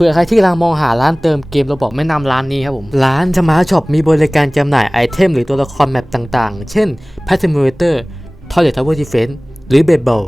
เผื่อใครที่กำลังมองหาร้านเติมเกมเราบอกแนะนำร้านนี้ครับผม ร้านสมาร์ทช็อปมีบริการจำหน่ายไอเทมหรือตัวละครแมปต่างๆ เช่น p a s s i m u l a t o r Toilet Tower Defense หรือ b e b l e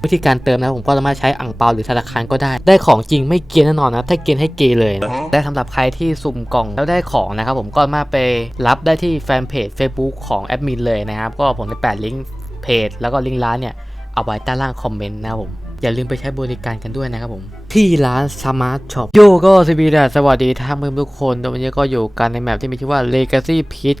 วิธีการเติมนะผมก็สามารถใช้อ่งเปาหรือธนาคารก็ได้ ได้ของจริงไม่เกียนแน่นอนนะถ้าเกียนให้เกยเลยได้สำหรับใครที่สุ่มกล่องแล้วได้ของนะครับผมก็สามารถไปรับได้ที่แฟนเพจ Facebook ของแอดมินเลยนะครับก็ผมได้แปะลิงก์เพจแล้วก็ลิงก์ร้านเนี่ยเอาไว้ใต้ล่างคอมเมนต์นะครับผม อย่าลืมไปใช้บริการกันด้วยนะครับผม ที่ร้านสมาร์ทช็อปโยก็สวีดสวัสดีท่านเพื่อนทุกคนวันนี้ก็อยู่กันในแมปที่มีชื่อว่า Legacy Peach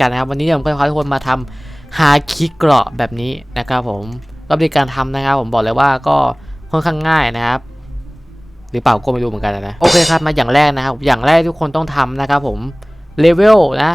กันนะครับ วันนี้ผมก็พาทุกคนมาทำหาคิกเกราะแบบนี้นะครับผมก็มีการทำนะครับผมบอกเลยว่าก็ค่อนข้างง่ายนะครับหรือเปล่าก็ไม่รู้เหมือนกันนะโอเคครับมาอย่างแรกนะครับ อย่างแรกทุกคนต้องทำนะครับผมเลเวลนะ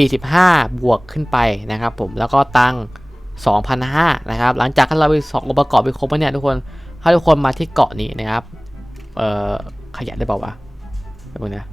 45 บวกขึ้นไปนะครับผมแล้วก็ตัง2,500นะครับหลังจากที่เราไปสององค์ประกอบไปครบแล้วเนี่ยทุกคน ให้ทุกคนมาที่เกาะนี้นะครับ เอ่อ ขยันได้เปล่าวะไปบนนะ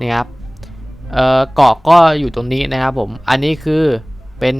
นี่ครับ เอ่อ เกาะก็อยู่ตรงนี้นะครับผม อันนี้คือเป็น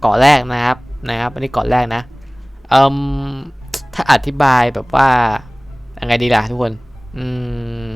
เกาะแรกนะครับ นะครับ อันนี้เกาะแรกนะ เอ่มถ้าอธิบายแบบว่ายังไงดีล่ะทุกคน อืม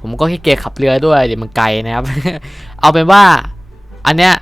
ผมก็ขี้เกียจขับเรือด้วยเดี๋ยวมันไกลนะครับ เอาเป็นว่า อันเนี้ย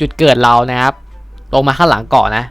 จุดเกิดเรานะครับ ลงมาข้างหลังเกาะนะ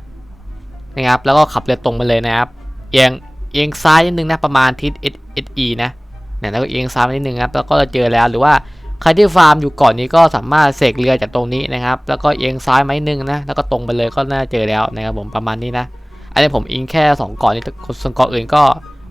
นะครับ แล้วก็ขับเรือตรงไปเลยนะครับ เอียงเอียงซ้ายนิดนึงนะประมาณทิศ S S E นะเนี่ยแล้วก็เอียงซ้ายนิดนึงครับแล้วก็จะเจอแล้วหรือว่าใครที่ฟาร์มอยู่ก่อนนี้ก็สามารถเสกเรือจากตรงนี้นะครับ แล้วก็เอียงซ้ายมานิดนึงนะแล้วก็ตรงไปเลยก็น่าเจอแล้วนะครับผมประมาณนี้นะ อันนี้ผมอิงแค่2เกาะนี้ส่วนเกาะอื่นก็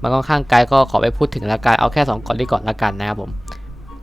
มันค่อนข้างไกลก็ขอไปพูดถึงละกันเอาแค่2เกาะนี้ก่อนละกันนะครับผม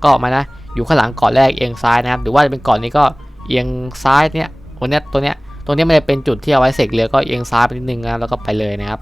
ก็มานะอยู่ข้างหลังเกาะแรกเอียงซ้ายนะครับหรือว่าจะเป็นเกาะนี้ก็เอียงซ้ายเนี่ยตัวเนี้ยตัวเนี้ยตรงนี้ยมันจะเป็นจุดที่เอาไว้เสกเรือก็เอียงซ้ายไปนิดนึงนะแล้วก็ไปเลยนะครับ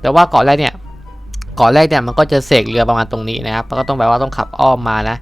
แต่ว่าเกาะแรกเนี่ยเกาะแรกเนี่ยมันก็จะเสกเรือประมาณตรงนี้นะครับก็ต้องแบบว่าต้องขับอ้อมมานะ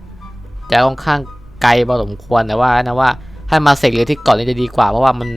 จะค่อนข้างไกลพอสมควรแต่ว่านะว่าให้มาเสกเรือที่เกาะนี้จะดีกว่า เพราะว่ามัน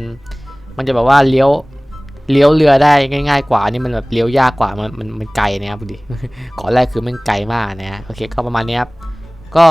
มันจะแบบว่าเลี้ยวเลี้ยวเรือได้ง่าย ๆ กว่าอันนี้มันแบบเลี้ยวยากกว่ามันมันมันไกลนะครับดูดิเกาะแรกคือมันไกลมากนะฮะโอเคก็ประมาณนี้ครับก็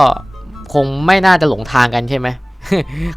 คงไม่น่าจะหลงทางกันใช่ไหม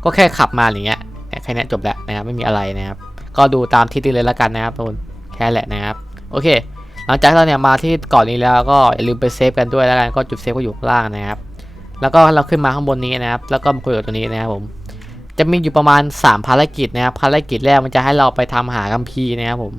ก็แค่ขับมาอย่างเงี้ยแค่นี้จบแล้วนะครับไม่มีอะไรนะครับ ก็ดูตามที่ที่เลยแล้วกันนะครับทุกคนแค่แหละนะครับ โอเค หลังจากเราเนี่ยมาที่เกาะนี้แล้วก็อย่าลืมไปเซฟกันด้วยแล้วกันก็จุดเซฟก็อยู่ข้างล่างนะครับ แล้วก็เราขึ้นมาข้างบนนี้นะครับ แล้วก็มาคุยกับตัวนี้นะครับผม จะมีอยู่ประมาณ 3 ภารกิจนะครับภารกิจแรกมันจะให้เราไปทำหาคัมภีนะครับผม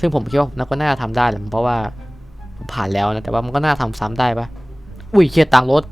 ซึ่งผมคิดว่าผมก็น่าจะทำได้แหละเพราะว่าผ่านแล้วนะแต่ว่ามันก็น่าทำซ้ำได้ปะอุ้ยเครียดตังรถ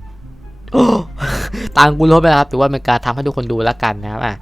ตังกูลดไปแล้วครับถือว่าเป็นการทำให้ทุกคนดูแล้วกันนะครับอะ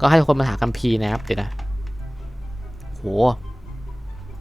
ก็ให้คนมาหาคัมภีร์นะครับเดี๋ยวนะโห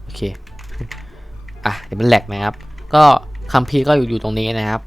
โอเค อะเดี๋ยวมันแหลกนะครับ ก็คัมภีร์ก็อยู่อยู่ตรงนี้นะครับ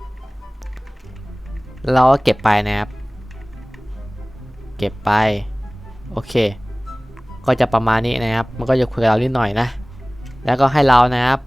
เราก็เก็บไปนะครับ เก็บไปโอเค ก็จะประมาณนี้นะครับ มันก็จะคุยกับเรานิดหน่อยนะ แล้วก็ให้เรานะครับ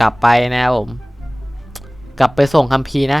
กลับไปนะครับผม กลับไปส่งคัมภีร์นะ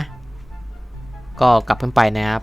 ก็กลับขึ้นไปนะครับ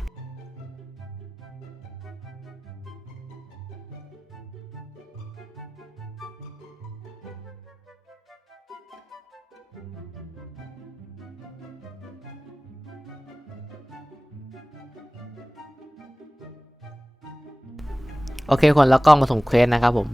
โอเคคนแล้วก็มาส่งเควสนะครับผม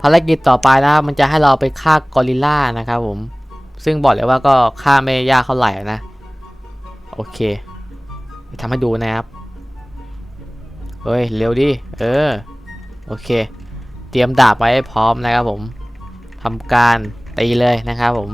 ภารกิจต่อไปนะครับมันจะให้เราไปฆ่ากอริลลานะครับผม ซึ่งบอกเลยว่าก็ฆ่าไม่ยากเท่าไหร่นะ โอเคทำให้ดูนะครับ เฮ้ย เร็วดิ เออ โอเค เตรียมดาบไว้พร้อมนะครับผมทำการตีเลยนะครับผม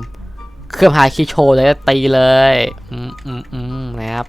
เครื่องหายคิโชเลยตีเลย อืมอืมอืมนะครับ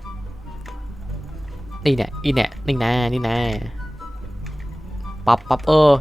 นี่เนี่ยอีเนี่ย นี่น่นี่น่ ปั๊บปั๊บเออ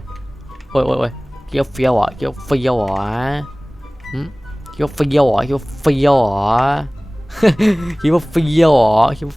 โอ้ยโอ้ยโอ้ยเกียวเฟียวอะเกียวเฟียวอะหืมเกียวเฟียวอะเกียวเฟียวอะเกียวเฟียวอะเกียว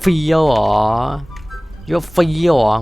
เฟียวอะเกียวเฟียวอะ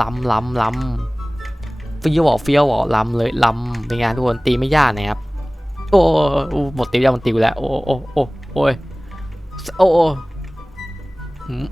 ลำลำลำเฟียวอะเฟียวอะลำเลยลำเป็นไงทุกคนตีไม่ยากนะครับโอ้หมดตียามันตีกูแล้ว โอ้โอ้โอ้โอ้ยโอ้โอ้อืม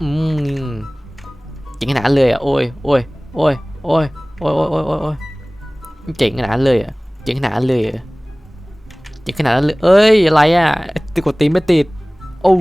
อืมจริงขนาดเลยอะโอ้ยโอ้ยโอ้ย โอ้ยโอ้ยโอ้ยโอ้ยโอ้ยเจ๋งขนาดเลยอะเจ๋งขนาดเลยอะเจ๋งขนาดนั้นเลยเอ้ยอะไรอะติดกดตีไม่ติดโอ้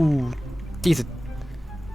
จีสุด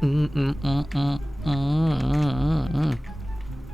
อืมอืมอืมอืมอืมอืมอืมอืม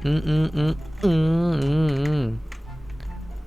อืมอืมอืมอืมอืมอืม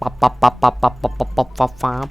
ปับปับปับปับปับปับปับปับปับฟับ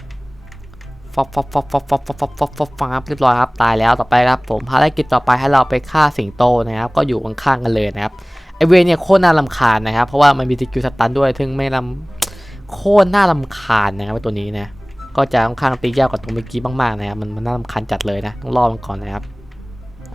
ฟับฟับฟับฟับฟับฟับฟับฟับฟับฟับเรียบร้อยครับตายแล้วต่อไปครับผมภารกิจต่อไปให้เราไปฆ่าสิงโตนะครับ ก็อยู่ข้างๆกันเลยนะครับ ไอเวเนี่ยโคตรน่ารำคาญนะครับ เพราะว่ามันมีสกิลสตันด้วยถึงไม่ลำโคตรน่ารำคาญนะครับตัวนี้นะก็จะค่อนข้างตียากกว่าตัวเมื่อกี้มากๆนะครับมันมันน่ารำคาญจัดเลยนะต้องรอมันก่อนนะครับ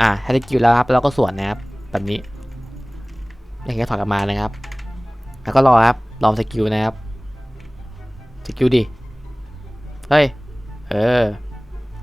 อ่าให้สกิลแล้วครับแล้วก็สวนนะครับแบบนี้อย่างเงี้ยถอยกลับมานะครับ แล้วก็รอครับรอสกิลนะครับสกิลดิเฮ้ยเออ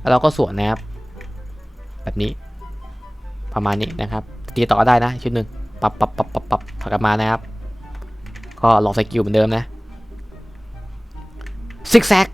แล้วเราก็สวนนะครับ แบบนี้ประมาณนี้นะครับตีต่อได้นะชุดหนึ่ง ปับปับปับปับปับถอยกลับมานะครับ ก็ลองสกิลเหมือนเดิมนะซิกแซก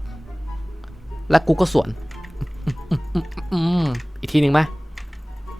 แล้วกูก็สวนอีกทีหนึ่งไหม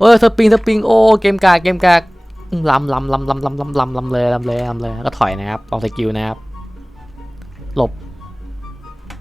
เออสปริงสปริงโอ้เกมกากเกมกากอืมลำลำลำลำลำลำลำลำเลยลำเลยลำเลยก็ถอยนะครับลองสกิลนะครับหลบ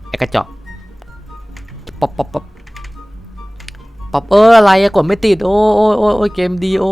ไอ้กระจอกป๊อปป๊อปป๊อปป๊อปเอออะไรกดไม่ติดโอ้โอ้โอ้โอ้เกมดีโอ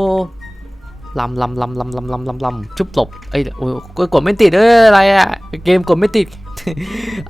ลำลำลำลำลำลำลำลำชุบหลบไอ้ยโอ้ยกดไม่ติดเอออะไรอะเกมกดไม่ติด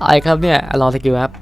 อะไรครับเนี่ยรอสกิลครับ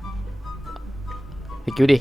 สกิลดิ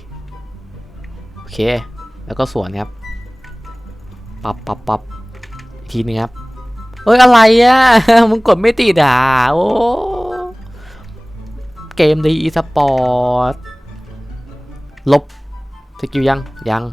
โอเค แล้วก็สวนครับปับปับปับทีนึงครับเอ้ยอะไรอะมึงกดไม่ติดอะโอ้เกมดีอีสปอร์ตลบสกิลยังยัง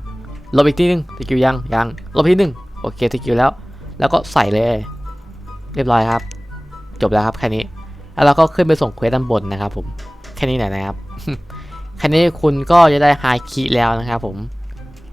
ลบอีกทีนึงสกิลยังยังลบอีกทีนึง เคสกิลแล้ว แล้วก็ใส่เลย เรียบร้อยครับ จบแล้วครับแค่นี้ แล้วเราก็ขึ้นไปส่งเควสด้านบนนะครับผม แค่นี้แหละนะครับ แค่นี้คุณก็จะได้ไฮคีแล้วนะครับผม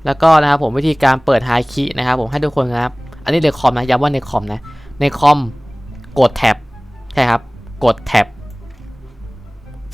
แล้วก็นะครับผมวิธีการเปิดไฮคีนะครับผมให้ทุกคนนะครับ อันนี้ในคอมนะย้ำว่าในคอมนะ ในคอมกดแท็บใช่ครับ กดแท็บ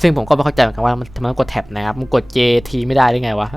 ซึ่งผมก็ไม่เข้าใจเหมือนกันว่ามันทำไมต้องกดแท็บนะครับ มันกด JT ไม่ได้ได้ไงวะ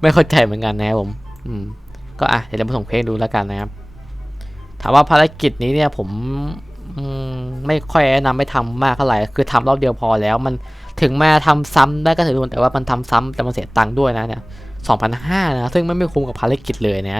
ไม่เข้าใจเหมือนกันนะครับผม อืม ก็อะเดี๋ยวเรามาส่งเพลงดูแล้วกันนะครับ ถามว่าภารกิจนี้เนี่ยผมมไม่ค่อยแนะนำไม่ทำมากเท่าไหร่คือทำรอบเดียวพอแล้ว มันถึงแม้ทำซ้ำได้ก็ถือว่าแต่ว่ามันทำซ้ำแต่มันเสียตังค์ด้วยนะเนี่ยสองพันห้านะซึ่งไม่ไม่คุ้มกับภารกิจเลยนะ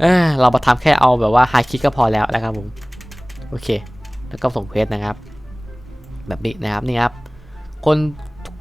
เออเรามาทำแค่เอาแบบว่าไฮคิกก็พอแล้วนะครับผมโอเค แล้วก็ส่งเพจนะครับ แบบนี้นะครับนี่ครับคน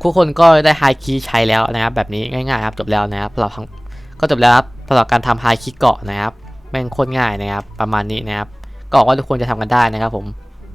ทุกคนก็ได้ไฮคีย์ใช้แล้วนะครับ แบบนี้ง่ายๆครับจบแล้วนะครับเราทำ ก็จบแล้วครับสำหรับการทำไฮคีย์เกาะนะครับแม่งโคตรง่ายนะครับ ประมาณนี้นะครับ ก็หวังว่าทุกคนจะทำกันได้นะครับผม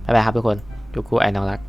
บ๊ายบายครับทุกคนจุกูไอ้น้องรัก